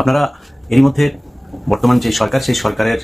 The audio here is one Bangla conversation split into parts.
আপনারা এরই মধ্যে বর্তমান যে সরকার, সেই সরকারের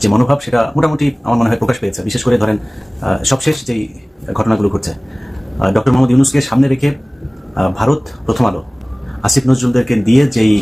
যে মনোভাব, সেটা মোটামুটি আমার মনে হয় প্রকাশ পেয়েছে। বিশেষ করে ধরেন সবশেষ যেই ঘটনাগুলো ঘটছে ডক্টর মোহাম্মদ ইউনুসকে সামনে রেখে ভারত প্রথম আলো, আসিফ নজরুলদেরকে দিয়ে যেই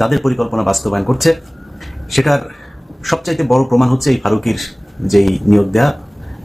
তাদের পরিকল্পনা বাস্তবায়ন করছে, সেটার সবচাইতে বড় প্রমাণ হচ্ছে এই ফারুকির যেই নিয়োগ দেয়া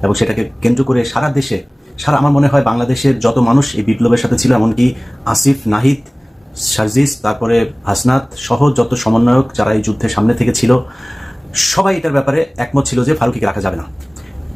এবং সেটাকে কেন্দ্র করে সারা দেশে, সারা আমার মনে হয় বাংলাদেশের যত মানুষ এই বিপ্লবের সাথে ছিল, এমনকি আসিফ, নাহিদ সার্জিস, তারপরে হাসনাত সহ যত সমন্বয়ক যারা এই যুদ্ধের সামনে থেকে ছিল, সবাই এটার ব্যাপারে একমত ছিল যে ফারুকিকে রাখা যাবে না।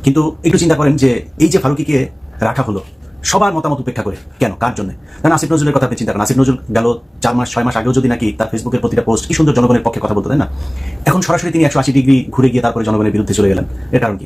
কিন্তু একটু চিন্তা করেন যে এই যে ফারুকিকে রাখা হলো, সবার মতামত উপেক্ষা করে কেন? কার জন্য? কারণ আসিফ নজরুলের কথা আপনি চিন্তা করেন। আসিফ নজরুল গেল চার মাস, ছয় মাস আগেও যদি নাকি তার ফেসবুকের প্রতিটা পোস্ট, কি সুন্দর জনগণের পক্ষে কথা বলতো, তাই না? এখন সরাসরি তিনি একশো আশি ডিগ্রি ঘুরে গিয়ে তারপরে জনগণের বিরুদ্ধে চলে গেলেন। এর কারণ কি?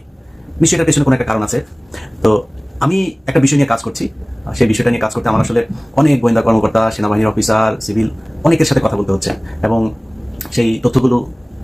নিশ্চয়ই এটার পেছনে কোনো একটা কারণ আছে। তো আমি একটা বিষয় নিয়ে কাজ করছি। সেই বিষয়টা নিয়ে কাজ করতে আমার আসলে অনেক গোয়েন্দা কর্মকর্তা, সেনাবাহিনীর অফিসার, সিভিল অনেকের সাথে কথা বলতে হচ্ছে। এবং সেই তথ্যগুলো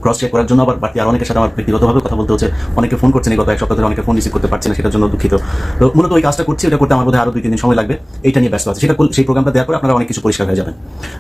ক্রস চেক করার জন্য আবার বাকি আর অনেকের সাথে আমার ব্যক্তিগতভাবে কথা বলতে হচ্ছে। অনেকে ফোন করছেন গত এক সপ্তাহ ধরে, অনেকে ফোন রিসিভ করতে পারছে না, সেটার জন্য দুঃখিত। তো মূলত ওই কাজটা করছি ওটা করতে আমার বোধহয় আরও দুই, তিন দিন সময় লাগবে। এইটা নিয়ে ব্যস্ত আছে। সেটা সেই প্রোগ্রামটা দেওয়ার পরে আপনারা অনেক কিছু পরিষ্কার হয়ে যাবেন।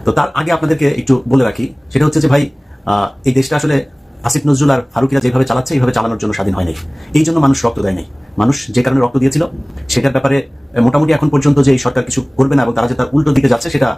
তো তার আগে আপনাদেরকে একটু বলে রাখি, সেটা হচ্ছে যে ভাই এই দেশটা আসলে আসিফ নজরুল আর ফারুকিরা যেভাবে চালাচ্ছে, এইভাবে চালানোর জন্য স্বাধীন হয় নাই। এই জন্য মানুষ রক্ত দেয় নাই। মানুষ যে কারণে রক্ত দিয়েছিল, সেটার ব্যাপারে মোটামুটি এখন পর্যন্ত যে এই সরকার কিছু করবে না এবং তারা যে তার উল্টো দিকে যাচ্ছে, সেটা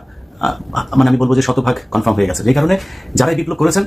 মানে আমি বলব যে শতভাগ কনফার্ম হয়ে গেছে। যে কারণে যারা এই বিপ্লব করেছেন,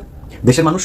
দেশের মানুষ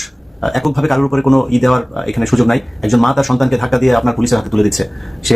এককভাবে কারোর উপরে কোনো ই দেওয়ার এখানে সুযোগ নাই। একজন মা তার সন্তানকে ধাক্কা দিয়ে আপনার পুলিশের হাতে তুলে দিচ্ছে। সে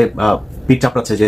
পিঠ চাপড়াচ্ছে যে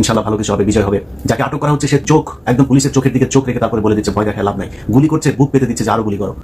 ইনশাল্লাহ ভালো কিছু হবে, বিজয় হবে। যাকে আটক করা হচ্ছে, সে চোখ, একদম পুলিশের চোখের দিকে চোখ রেখে তারপরে বলে দিচ্ছে, ভয় দেখা লাভ নাই। গুলি করছে, বুক পেতে দিচ্ছে যে আরও গুলি করো।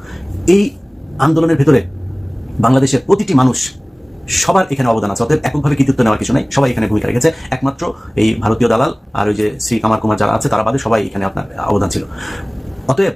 এই আন্দোলনের ভেতরে বাংলাদেশের প্রতিটি মানুষ সবার এখানে অবদান আছে। অতএব এককভাবে কৃতিত্ব নেওয়ার কিছু নাই। সবাই এখানে ভূমিকা রেখেছে। একমাত্র এই ভারতীয় দালাল আর ওই যে শ্রী কামার কুমার যারা আছে, তারা বাদে সবাই এখানে আপনার অবদান ছিল। অতএব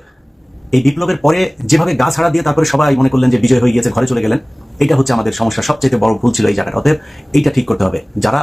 এই বিপ্লবের পরে যেভাবে গা ছাড়া দিয়ে তারপরে সবাই মনে করলেন যে বিজয় হয়ে গিয়েছে, ঘরে চলে গেলেন, এটা হচ্ছে আমাদের সমস্যা। সবচেয়ে বড় ভুল ছিল এই জায়গাটা। অতএব এইটা ঠিক করতে হবে। যারা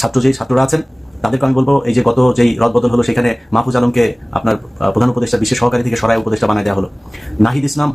ছাত্র যেই ছাত্ররা আছেন তাদেরকে আমি বলব, এই যে গত যেই রদবদল হলো, সেখানে মাহফুজ আলমকে আপনার প্রধান উপদেষ্টা, বিশেষ সহকারী থেকে সরাই উপদেষ্টা বানায় দেওয়া হলো। নাহিদ ইসলাম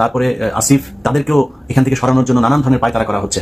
তারপরে আসিফ, তাদেরকেও এখান থেকে সরানোর জন্য নানান ধরনের পায়তারা করা হচ্ছে।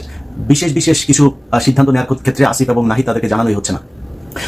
বিশেষ বিশেষ কিছু সিদ্ধান্ত নেওয়ার ক্ষেত্রে আসিফ এবং নাহিদ তাদেরকে জানানোই হচ্ছে না।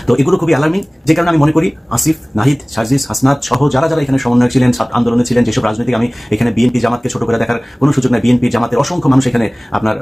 তো এগুলো খুবই অ্যালার্মিং যে কারণে আমি মনে করি আসিফ, নাহিদ সাজিস হাসনাত সহ যারা যারা এখানে সমন্বয় ছিলেন আন্দোলনে ছিলেন, যেসব রাজনৈতিক আমি এখানে বিএনপি জামাতকে ছোট করে দেখার কোনো সুযোগ নাই। বিএনপি জামাতের অসংখ্য মানুষ এখানে আপনার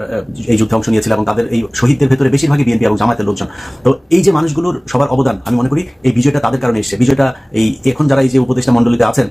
এই যুদ্ধে অংশ নিয়েছিল এবং তাদের এই শহীদদের ভেতরে বেশিরভাগই বিএনপি এবং জামাতের লোকজন। তো এই যে মানুষগুলোর সবার অবদান, আমি মনে করি এই বিজয়টা তাদের কারণে এসছে। বিজয়টা এই এখন যারা এই যে উপদেষ্টা মন্ডলীতে আছেন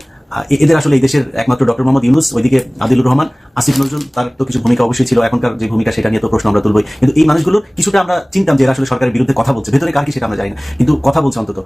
এদের আসলে এই দেশের একমাত্র ডক্টর মোহাম্মদ ইউনুস, ওইদিকে আদিলুর রহমান, আসিফ নজরুল, তার তো কিছু ভূমিকা অবশ্যই ছিল, এখনকার যে ভূমিকা সেটা নিয়ে তো প্রশ্ন আমরা তুলবই। কিন্তু এই মানুষগুলোর কিছুটা আমরা চিন্তাম যে এরা আসলে সরকারের বিরুদ্ধে কথা বলছে, ভেতরে কার কি সেটা আমরা জানি না, কিন্তু কথা বলছে অন্তত।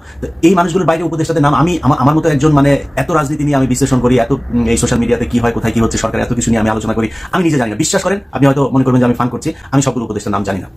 এই মানুষগুলোর বাইরে উপদেষ্টাদের নাম আমি আমার মতো একজন মানে এত রাজনীতি নিয়ে আমি বিশ্লেষণ করি, এত এই সোশ্যাল মিডিয়াতে কি হয়, কোথায় কি হচ্ছে, সরকার এত কিছু নিয়ে আমি আলোচনা করি, আমি নিজে জানি না। বিশ্বাস করেন, আপনি হয়তো মনে করবেন যে আমি ফান করছি, আমি সবগুলো উপদেষ্টার নাম জানি না।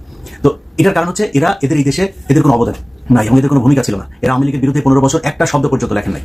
তো এটার কারণ হচ্ছে এরা এদের এই দেশে এদের কোনো অবদান নাই এবং এদের কোনো ভূমিকা ছিল না। এরা আওয়ামী লীগের বিরুদ্ধে পনেরো বছর একটা শব্দ পর্যন্ত লেখেন নাই।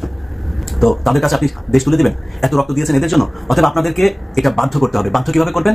তো তাদের কাছে আপনি দেশ তুলে দিবেন? এত রক্ত দিয়েছেন এদের জন্য? অতএব আপনাদেরকে এটা বাধ্য করতে হবে। বাধ্য কীভাবে করবেন?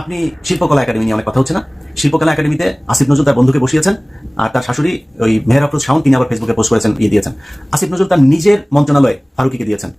আপনি শিল্পকলা একাডেমি নিয়ে অনেক কথা হচ্ছে না? শিল্পকলা একাডেমিতে আসিফ নজরুল তার বন্ধুকে বসিয়েছেন, আর তার শাশুড়ি ওই মেহের আফরোজ শাওন, তিনি আবার ফেসবুকে পোস্ট করেছেন ইয়ে দিয়েছেন। আসিফ নজরুল তার নিজের মন্ত্রণালয়ে ফারুকিকে দিয়েছেন।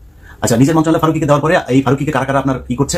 আচ্ছা নিজের মন্ত্রণালয়ে ফারুকিকে দেওয়ার পরে এই ফারুকিকে কারা কারা আপনার কি করছে?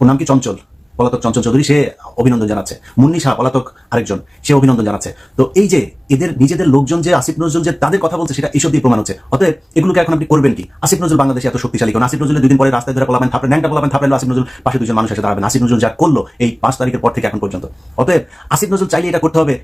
ওর নাম কি? চঞ্চল। পলাতক চঞ্চল চৌধুরী, সে অভিনন্দন জানাচ্ছে। মুন্নি শাহ, পলাতক আরেকজন, সে অভিনন্দন জানাচ্ছে। তো এই যে এদের নিজেদের লোকজন যে, আসিফ নজরুল যে তাদের কথা বলছে, সেটা এইসব দিয়ে প্রমাণ হচ্ছে। অতএব এগুলোকে এখন আপনি করবেন কি? আসিফ নজরুল বাংলাদেশে এত শক্তিশালী কারণ আসিফ নজরুল দুদিন পরে রাস্তায় ধরে পলাবেন, থাপড়ে, ন্যাংটা পলাবেন, থাপড়ে আসিফ নজরুল, পাশে দুজন মানুষ এসে দাঁড়াবেন। আসিফ নজরুল যা করল এই পাঁচ তারিখের পর থেকে এখন পর্যন্ত। অতএব আসিফ নজরুল চাইলে এটা করতে হবে।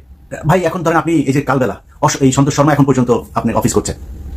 ভাই, এখন ধরেন আপনি এই যে কালবেলা এই সন্তোষ শর্মা এখন পর্যন্ত আপনি অফিস করছেন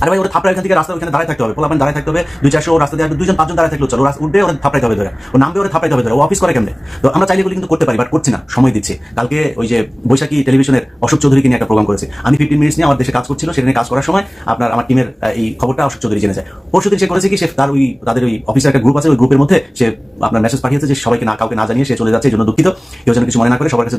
আরে ভাই, ওরা থাপড়া এখান থেকে রাস্তা ওখানে দাঁড়ায় থাকতে হবে। পোলাপান দাঁড়ায় থাকতে হবে, দুই চারশো রাস্তা দিয়ে দুইজন, পাঁচজন দাঁড়ায় থাকলে চলো। উঠবে, ওরা থাপড়াইতে হবে ধরে। ও নামবে, ওরা থাপড়াইতে হবে ধরে। ও অফিস করে কেমনে? তো আমরা চাইলে কিন্তু করতে পারি বাট করছি না। সময় দিচ্ছি। কালকে ওই যে বৈশাখী টেলিভিশনের অশোক চৌধুরীকে নিয়ে একটা প্রোগ্রাম করেছে। আমি ফিফটিন মিনিটস নিয়ে আমার দেশে কাজ করছিল, সেখানে কাজ করার সময় আপনার আমার টিমের এই খবরটা অশোক চৌধুরী জেনে যায়। পরশু দিন সে করেছে কি, সে তার ওই, তাদের ওই অফিসের একটা গ্রুপ আছে, ওই গ্রুপের মধ্যে সে আপনার মেসেজ পাঠিয়েছে যে সবাইকে না, কাউকে না জানিয়ে সে চলে যাচ্ছে, এই জন্য দুঃখিত। কেউ যেন কিছু মনে না করে, সবার কাছে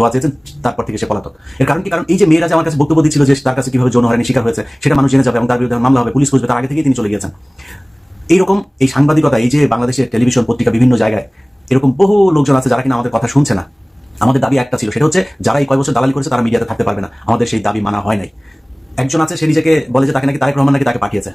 দোয়া চেয়েছেন, তারপর থেকে সে পলাতক। এর কারণ কি? কারণ এই যে মেয়েরা যে আমার কাছে বক্তব্য দিচ্ছিল যে তার কাছে কীভাবে যৌন হয়রানি শিকার হয়েছে, সেটা মানুষ জেনে যাবে এবং তার বিরুদ্ধে মামলা হবে, পুলিশ খুঁজবে, তার আগে থেকেই তিনি চলে গিয়েছেন। এইরকম এই সাংবাদিকতা, এই যে বাংলাদেশের টেলিভিশন, পত্রিকা বিভিন্ন জায়গায়, এরকম বহু লোকজন আছে যারা কিনা আমাদের কথা শুনছে না। আমাদের দাবি একটা ছিল, সেটা হচ্ছে যারা এই কয় বছর দালালি করেছে, তারা মিডিয়াতে থাকতে পারবে না। আমাদের সেই দাবি মানা হয় নাই। একজন আছে, সে নিজেকে বলে যে তাকে নাকি তারেক রহমান নাকি তাকে পাঠিয়েছে।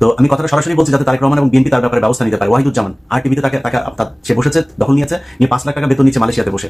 তো আমি কথাটা সরাসরি বলছি যাতে তারেক রহমান এবং বিএনপি তার ব্যাপারে ব্যবস্থা নিতে পারে। ওয়াহিদুজ্জামান, আর টিভিতে তাকে তাকে সে বসেছে, দখল নিয়েছে, নিয়ে পাঁচ লাখ টাকা বেতন নিচ্ছে মালয়েশিয়াতে বসে।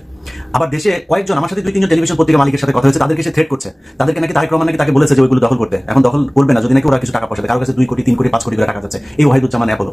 আবার দেশে কয়েকজন, আমার সাথে দুই, তিনজন টেলিভিশন পত্রিকা মালিকের সাথে কথা হয়েছে, তাদেরকে সে থ্রেট করছে। তাদেরকে নাকি তারেক রহমান নাকি তাকে বলেছে যে ওইগুলো দখল করতে। এখন দখল করবে না, যদি নাকি ওরা কিছু টাকা পয়সা। কারও কাছে দুই কোটি, তিন কোটি, পাঁচ কোটি করে টাকা যাচ্ছে। এই ওয়াহিদুজ্জামান অ্যাপোলো।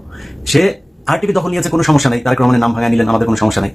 সে আর টিভি দখল নিয়েছে, কোনো সমস্যা নেই। তারেক রহমানের নাম ভাঙা নিলেন, আমাদের কোনো সমস্যা নেই।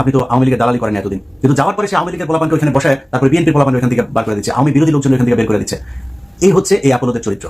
আপনি তো আওয়ামী লীগের দালালি করেন এতদিন। কিন্তু যাওয়ার পরে সে আওয়ামী লীগের পোলাপানকে ওখানে বসায়, তারপরে বিএনপি পোলাপান ওখান থেকে বার করে দিচ্ছে। আওয়ামী বিরোধী লোকজন ওখান থেকে বের করে দিচ্ছে। এই হচ্ছে এই অ্যাপোলোদের চরিত্র।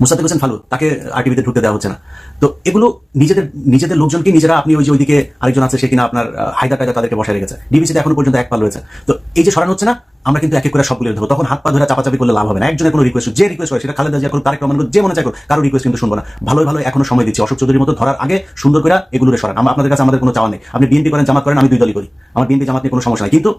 মুস্তাফিক হোসেন ফালু তাকে আরটিভিতে ঢুকতে দেওয়া হচ্ছে না। তো এগুলো নিজেদের নিজেদের লোকজনকে নিজেরা আপনি ওই যে ওইদিকে আরেকজন আছে সে কিনা আপনার হায়দার টায়দা তাদেরকে বসায় রেখেছে। ডিবিসিতে এখনও পর্যন্ত এক পাল রয়েছে। তো এই যে সরানো হচ্ছে না আমরা কিন্তু এক করে সবগুলো ধরবো। তখন হাত পা ধরে চাপাচাপি করলে লাভ হবে না। একজনের কোনো রিকোয়েস্ট যে রিকোয়েস্ট করে সেটা খালেদা জিয়া করুক তারেক রহমান যে মনে চাই করুক, কারও রিকোয়েস্ট কিন্তু শুনব না। ভালোই ভালো এখনও সময় দিচ্ছি। অশোক চৌধুরীর মতো ধরার আগে সুন্দর করে এগুলো সরান। আমরা আপনাদের কাছে আমাদের কোনো চাওয়া নেই। আপনি বিএনপি করেন, জামাত করেন, আমি দুই দলই করি। আমার বিএনপি জামাত নিয়ে কোনো সমস্যা নেই। কিন্তু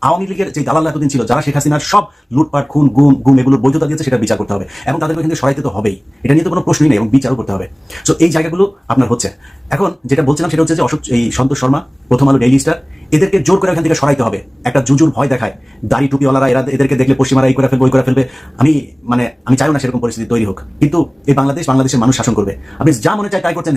আওয়ামী লীগের যে দালাল এতদিন ছিল, যারা শেখ হাসিনার সব লুটপাট, খুন, গুম গুম এগুলোর বৈধতা দিয়েছে সেটা বিচার করতে হবে। এবং তাদেরকে কিন্তু সরাইতে তো হবেই। এটা নিয়ে তো কোনো প্রশ্নই নেই এবং বিচারও করতে হবে। সো এই জায়গাগুলো আপনার হচ্ছে। এখন যেটা বলছিলাম, সেটা হচ্ছে যে অশোক এই সন্তোষ শর্মা, প্রথম আলো ডেইলি স্টার এদেরকে জোর করে এখান থেকে সরাইতে হবে। একটা জুজুর ভয় দেখায়। দাড়ি টুপিওয়ালারা, এরা এদেরকে দেখলে পশ্চিমারা এই করে ফেলবে, ওই করে ফেলবে। আমি মানে আমি চাইও না সেরকম পরিস্থিতি তৈরি হোক। কিন্তু এই বাংলাদেশ, বাংলাদেশের মানুষ শাসন করবে। আপনি যা মনে চায় তাই করছেন।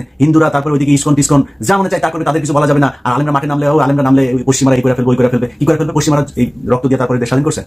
হিন্দুরা তারপরে ওইদিকে ইস্কন টিস্কন, যা মনে চায় তা করবে, তাদের কিছু বলা যাবে না। আর আলেমরা মাঠে নামলে, ও আলেমরা নামলে পশ্চিমারা এই করে ফেলবে, ওই করে ফেলবে, কি করে ফেলবে? পশ্চিমারা এই রক্ত দিয়ে তারপরে দেশ স্বাধীন করছে।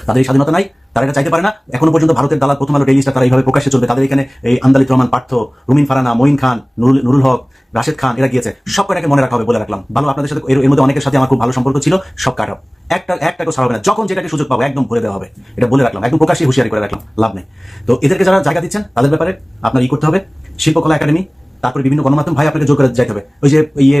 তাদের স্বাধীনতা নাই। তারা চাইতে পারে না। এখনও পর্যন্ত ভারতের দালাল প্রথম আলো ডেইলিস্টার তারা এইভাবে প্রকাশ্যে চলবে। তাদের এখানে এই আন্দালিত রহমান পার্থ, রুমিন ফারানা, মঈন খান, নুরুল নুরুল হক, রাশেদ খান, এরা গিয়েছে। সব কটাকে মনে রাখা হবে বলে রাখলাম। ভালো, আপনাদের সাথে এর মধ্যে অনেকের সাথে আমার খুব ভালো সম্পর্ক ছিল। সব কাটাও। একটা একটাকেও ছাড়া না। যখন যেটাকে সুযোগ পাবো একদম ভরে দেওয়া হবে। এটা বলে রাখলাম। একদম প্রকাশ্যে হুঁশিয়ারি করে রাখলাম। লাভ নেই। তো এদেরকে যারা জায়গা দিচ্ছেন, তাদের ব্যাপারে আপনার ই করতে হবে। শিল্পকলা একাডেমি, তারপরে বিভিন্ন গণমাধ্যম। ভাই, আপনাকে জোর করে যাইতে হবে। ওই যে ইয়ে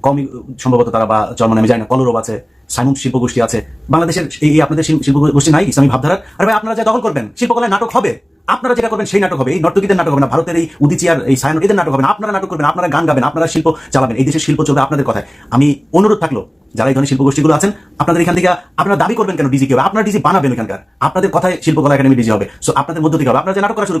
কমি সম্ভবত তারা বা জন্ম আমি জানি না। কলরব আছে সাইমুন শিল্প গোষ্ঠী আছে। বাংলাদেশের এই আপনাদের শিল্প গোষ্ঠী নাই, ইসলামী ভাবধারার? আর ভাই, আপনারা যা দখল করবেন, শিল্পকলায় নাটক হবে। আপনারা যেটা করবেন, সেই নাটক হবে। এই নর্তকীদের নাটক হবে না, ভারতের এই উদিচি আর এই সায়ন, এদের নাটক হবে না। আপনারা নাটক করবেন, আপনারা গান গাবেন, আপনারা শিল্প চালাবেন। এই দেশের শিল্প চলবে আপনাদের কথায়। আমি অনুরোধ থাকল, যারা এই ধরনের শিল্প গোষ্ঠীগুলো আছেন, আপনাদের এখান থেকে আপনারা দাবি করবেন কেন ডিজি কি হবে আপনারা ডিজি বানাবেন এখানকার। আপনাদের কথায় শিল্পকলা একাডেমি ডিজি হবে। সো আপনাদের মধ্য থেকে হবে। আপনারা যে নাটক করা শুরু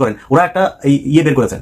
করেন, ওরা একটা এই ইয়ে বের করেছেন।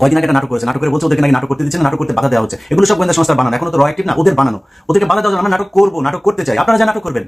কয়দিন আগে নাটক করেছে নাটক করে বলছে ওদেরকে নাকি নাটক করতে দিচ্ছে নাটক করতে বাধা দেওয়া হচ্ছে। এগুলো সব গোয়েন্দা সংস্থার বানানো এখনও তো রয়্যাক্টিভ না ওদের বানানো। ওদেরকে বাধা দেওয়া আমরা নাটক করব নাটক করতে চাই। আপনারা যা নাটক করবেন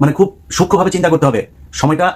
মানে খুব সূক্ষ্মভাবে চিন্তা করতে হবে। সময়টা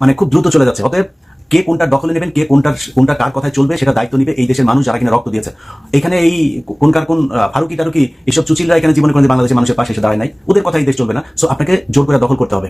মানে খুব দ্রুত চলে যাচ্ছে। অতএব কে কোনটা দখলে নেবেন কে কোনটার কোনটা কার কথায় চলবে সেটা দায়িত্ব নিবে এই দেশের মানুষ যারা কিনা রক্ত দিয়েছে। এখানে এই কোন আহ, ফারুকি টারুকি এইসব চুচিলরা এখানে জীবনে কোনো বাংলাদেশের মানুষের পাশে এসে দাঁড়ায় নাই। ওদের কথাই দেশ চলবে না। সো আপনাকে জোর করে দখল করতে হবে।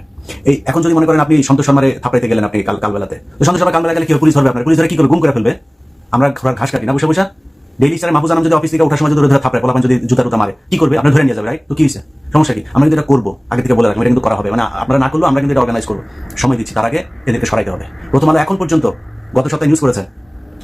এই এখন যদি মনে করেন আপনি সন্তোষ শর্মারে থাপড়াইতে গেলেন আপনি কাল কালবেলাতে। তো সন্তোষ শর্মা কালবেলা গেলে কি পুলিশ ধরবে আপনার পুলিশ ধরে কি করে গুম করে ফেলবে? আমরা ঘাস কাটি না বসে বসে ডেইলি স্টারে মাহবুজ আলম যদি অফিস থেকে ওঠার সময় যদি ধরে থাপড়ে পোলাপান যদি জুতা টুতা মারে, কি করবে? আপনি ধরে নিয়ে যাবে রাইট তো কি হয়েছে? সমস্যা কি? আমরা কিন্তু এটা করব। আগে থেকে বলে রাখব এটা কিন্তু করা হবে। মানে আপনারা না করলেও আমরা কিন্তু এটা অর্গানাইজ করব। সময় দিচ্ছি, তার আগে এদেরকে সরাইতে হবে। প্রথম আলো এখন পর্যন্ত, গত সপ্তাহে নিউজ করেছে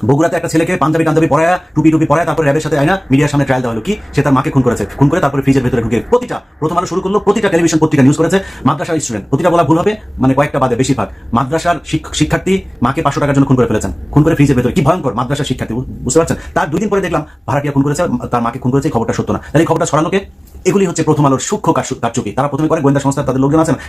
বগুড়াতে একটা ছেলেকে পাঞ্জাবি টাঞ্জাবি পরায়া, টুপি টুপি পরায়া, তারপরে র্যাবের সাথে আয়না, মিডিয়ার সামনে ট্রায়াল দেওয়া হলো। কি? সে তার মাকে খুন করেছে। খুন করে তারপরে ফ্রিজের ভেতরে ঢুকে প্রতিটা, প্রথম আলো শুরু করল, প্রতিটা টেলিভিশন পত্রিকা নিউজ করেছে, মাদ্রাসার স্টুডেন্ট প্রতিটা বলা ভুল হবে মানে কয়েকটা বাদে বেশিরভাগ। মাদ্রাসার শিক- শিক্ষার্থী মাকে পাঁচশো টাকার জন্য খুন করে ফেলেছেন। খুন করে ফ্রিজের ভেতরে, কি ভয়ঙ্কর, মাদ্রাসার শিক্ষার্থী বুঝতে পারছেন? তার দুদিন পরে দেখলাম, ভাড়াটিয়া খুন করেছে, তার মাকে খুন করেছে খবরটা সত্য না। তাহলে খবরটা ছড়ানোকে, এগুলি হচ্ছে প্রথম আলোর সূক্ষ্ম কারচুপি। তারা প্রথমে করে, গোয়েন্দা সংস্থা তাদের লোকজন আছেন,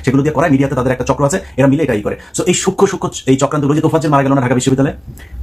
সেগুলো দিয়ে করায়, মিডিয়াতে তাদের একটা চক্র আছে, এরা মিলে এটাই করে। সো এই সূক্ষ্ম সূক্ষ্ম, এই চক্রান্ত রোজিত তোফাজ্জেল মারা গেল না ঢাকা বিশ্ববিদ্যালয়ে?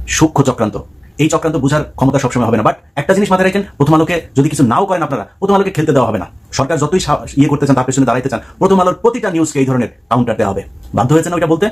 সূক্ষ্ম চক্রান্ত। এই চক্রান্ত বোঝার ক্ষমতা সবসময় হবে না। বাট একটা জিনিস মাথায় রাখেন, প্রথম আলোকে যদি কিছু নাও করেন আপনারা, প্রথম আলোকে খেলতে দেওয়া হবে না। সরকার যতই ইয়ে করতে চান, তার পেছনে দাঁড়াইতে চান, প্রথম আলোর প্রতিটা নিউজকে এই ধরনের কাউন্টার দেওয়া হবে। বাধ্য হয়েছে না ওইটা বলতে?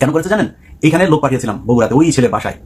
কেন করেছে জানেন? এইখানে লোক পাঠিয়েছিলাম বগুড়াতে, ওই ছেলে বাসায়।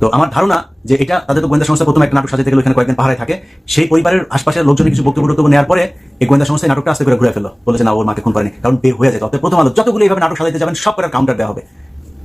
তো আমার ধারণা যে এটা, তাদের তো গোয়েন্দা সংস্থা প্রথমে একটা নাটক সাজাতে গেলে এখানে কয়েকদিন পাহাড়ে থাকে। সেই পরিবারের আশপাশের লোকজন কিছু বক্তব্য টক্তব্য নেওয়ার পরে এই গোয়েন্দা সংস্থা নাটকটা আস্তে করে ঘুরে ফেলল। বলেছে, না, ওর মাকে খুন করেনি। কারণ বে হয়ে যায়। অতএব প্রথম আলো, যতগুলো এইভাবে নাটক সাজাতে যাবেন, সব করে কাউন্টার দেওয়া হবে।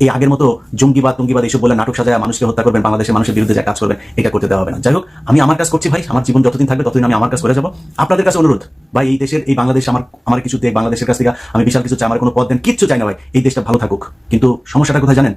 এই আগের মতো জঙ্গিবাদ টঙ্গিবাদ এইসব বলে নাটক সাজায় মানুষকে হত্যা করবেন বাংলাদেশের মানুষের বিরুদ্ধে যা কাজ করবেন এটা করতে দেওয়া হবে না। যাই হোক আমি আমার কাজ করছি ভাই আমার জীবন যতদিন থাকবে ততদিন আমি আমার কাজ করে যাব। আপনাদের কাছে অনুরোধ ভাই এই দেশের এই বাংলাদেশ আমার আমার কিছু দেখ বাংলাদেশের কাছ থেকে আমি বিশাল কিছু চাই আমার কোনো পদ দেন কিচ্ছু চাই না ভাই এই দেশটা ভালো থাকুক। কিন্তু সমস্যাটা কোথায় জানেন?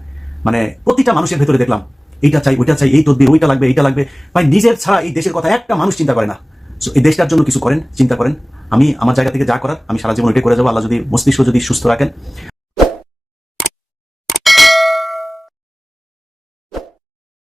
মানে প্রতিটা মানুষের ভেতরে দেখলাম এইটা চাই ওইটা চাই এই তদবির ওইটা লাগবে এইটা লাগবে। ভাই নিজের ছাড়া এই দেশের কথা একটা মানুষ চিন্তা করে না। So, এই দেশটার জন্য কিছু করেন চিন্তা করেন। আমি আমার জায়গা থেকে যা করার আমি সারা জীবন ওইটাই করে যাব। আল্লাহ যদি মস্তিষ্ক যদি সুস্থ রাখেন